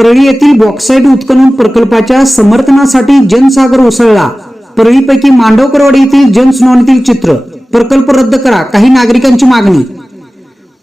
परळी येथील बॉक्साईट उत्खनन प्रकल्पाच्या समर्थनासाठी जनसागर उसळला. परळीपैकी मांडवकरवाडी येथील जनसुनावणीतील चित्र. प्रकल्प रद्द करा. काही नागरिकांची मागणी.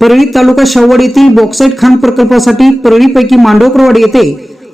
परळी तालुका शाहवाड येथील बॉक्साईट खाण प्रकल्पासाठी परळीपैकी मांडवकरवाडी येथे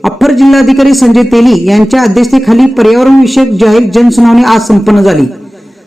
अप्पर जिल्हाधिकारी संजय तेली यांच्या अध्यक्षतेखाली पर्यावरण विषयक जाहीर जनसुनावणी आज संपन्न झाली.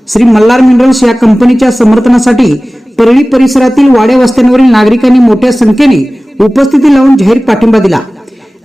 श्री मल्हार मिनरल्स या कंपनीच्या समर्थनासाठी परळी परिसरातील वाड्या वस्त्यांवरील नागरिकांनी मोठ्या संख्येने उपस्थिती लावून जाहीर पाठिंबा दिला.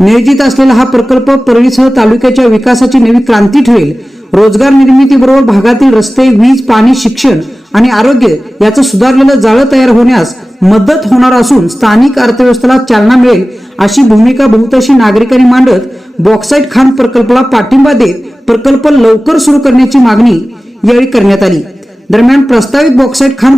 नियोजित असलेला हा प्रकल्प परळीसह तालुक्याच्या विकासाची नवी क्रांती ठरेल. रोजगार निर्मितीबरोबर भागातील रस्ते वीज पाणी शिक्षण आणि आरोग्य याचं सुधारलेलं जाळं तयार होण्यास मदत होणार असून स्थानिक अर्थव्यवस्थेला चालना मिळेल अशी भूमिका बहुतांशी नागरिकांनी मांडत बॉक्साईट खाण प्रकल्पाला पाठिंबा देत प्रकल्प लवकर सुरू करण्याची मागणी यावेळी करण्यात आली. दरम्यान प्रस्तावित बॉक्साईट खाण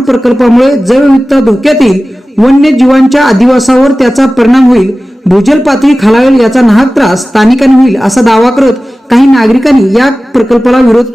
प्रकल्पामुळे जैवविविधता धोक्यात येईल वन्य जीवांच्या अधिवासावर त्याचा परिणाम होईल भूजल पातळी खालावेल याचा नाहक त्रास स्थानिकांनी होईल असा दावा करत काही नागरिकांनी या प्रकल्पाला विरोध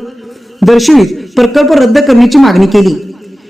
दर्शवित प्रकल्प रद्द करण्याची मागणी केली.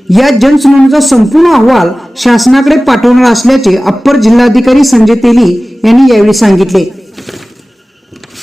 या जनसुनावणीचा संपूर्ण अहवाल शासनाकडे पाठवणार असल्याचे अप्पर जिल्हाधिकारी संजय तेली यांनी यावेळी सांगितले.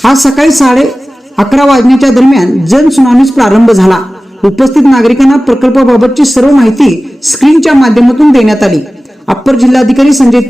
आज सकाळी साडे अकरा वाजण्याच्या दरम्यान जनसुनावणीस प्रारंभ झाला. उपस्थित नागरिकांना प्रकल्पाबाबतची सर्व माहिती स्क्रीनच्या माध्यमातून देण्यात आली. अप्पर जिल्हाधिकारी संजय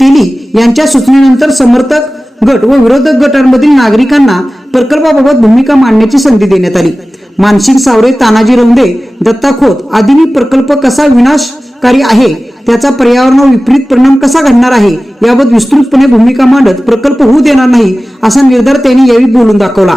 तेली यांच्या सूचनेनंतर समर्थक गट व विरोधक गटांमधील नागरिकांना प्रकल्पाबाबत भूमिका मांडण्याची संधी देण्यात आली. मानसिंग सावरे तानाजी रौंदे दत्ता खोत आदींनी प्रकल्प कसा विनाशकारी आहे त्याचा पर्यावरणावर विपरीत परिणाम कसा घडणार आहे याबाबत विस्तृतपणे भूमिका मांडत प्रकल्प होऊ देणार नाही असा निर्धार त्यांनी यावेळी बोलून दाखवला.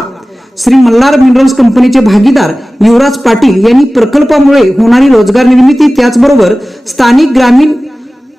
श्री मल्हार मिनरल्स कंपनीचे भागीदार युवराज पाटील यांनी प्रकल्पामुळे होणारी रोजगार निर्मिती त्याचबरोबर स्थानिक ग्रामीण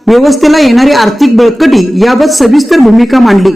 व्यवस्थेला येणारी आर्थिक बळकटी याबाबत सविस्तर भूमिका मांडली.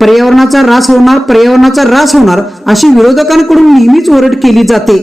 पर्यावरणाचा ऱ्हास होणार पर्यावरणाचा ऱ्हास होणार अशी विरोधकांकडून नेहमीच ओरड केली जाते.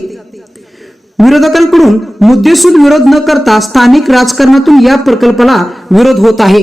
विरोधकांकडून मुद्देसूद विरोध न करता स्थानिक राजकारणातून या प्रकल्पाला विरोध होत आहे.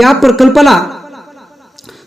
या प्रकल्पाला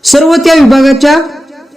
सर्व त्या विभागाच्या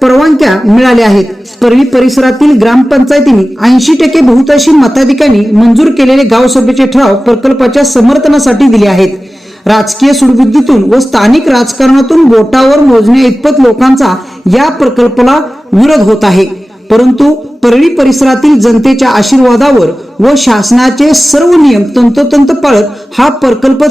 परवानग्या मिळाल्या आहेत. परळी परिसरातील ग्रामपंचायतीने ऐंशी टक्के बहुतांशी मताधिकांनी मंजूर केलेले गावसभेचे ठराव प्रकल्पाच्या समर्थनासाठी दिले आहेत. राजकीय सुडबुद्धीतून व स्थानिक राजकारणातून बोटावर मोजण्या इतपत लोकांचा या प्रकल्पाला विरोध होत आहे. परंतु परळी परिसरातील जनतेच्या आशीर्वादावर व शासनाचे सर्व नियम तंतोतंत पाळत हा प्रकल्प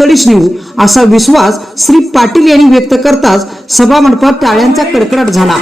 तडीस नेऊ असा विश्वास श्री पाटील यांनी व्यक्त करताच सभामंडपात टाळ्यांचा कडकडाट झाला.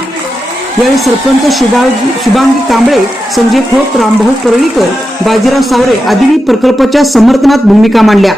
यावेळी सरपंच शुभांगी शुभांगी कांबळे संजय खोत रामभाऊ परळीकर बाजीराव सावरे आदींनी प्रकल्पाच्या समर्थनात भूमिका मांडल्या.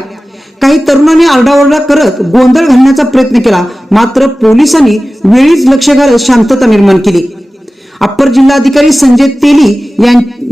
काही तरुणांनी आरडाओरडा करत गोंधळ घालण्याचा प्रयत्न केला. मात्र पोलिसांनी वेळीच लक्ष घालत शांतता निर्माण केली. अप्पर जिल्हाधिकारी संजय तेली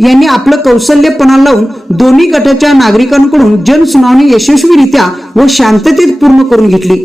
यांनी आपलं कौशल्यपणा लावून दोन्ही गटाच्या नागरिकांकडून जनसुनावणी यशस्वीरित्या व शांततेत पूर्ण करून घेतली.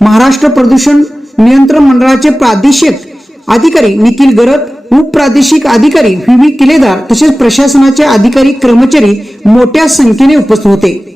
महाराष्ट्र प्रदूषण नियंत्रण मंडळाचे प्रादेशिक अधिकारी निखिल गरत उपप्रादेशिक अधिकारी व्ही व्ही किलेदार तसेच प्रशासनाचे अधिकारी कर्मचारी मोठ्या संख्येने उपस्थित होते.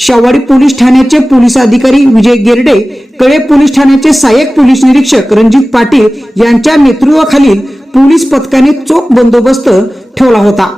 शेवाडी पोलीस ठाण्याचे पोलीस अधिकारी विजय गेरडे कळे पोलीस ठाण्याचे सहाय्यक पोलीस निरीक्षक रणजित पाटील यांच्या नेतृत्वाखालील पोलीस पथकाने चोख बंदोबस्त ठेवला होता.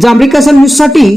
जांभळी कसा न्यूजसाठी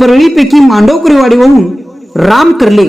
परळीपैकी मांडवकरीवाडीवरून राम करले.